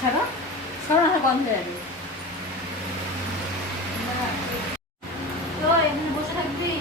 ছাড়া সরানো গন্ধ তো বসে থাকবি?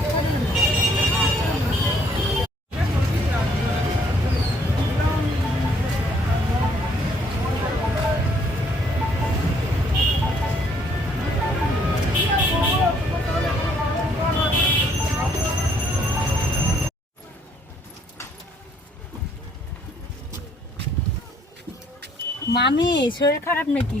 মামি শরীর খারাপ নাকি?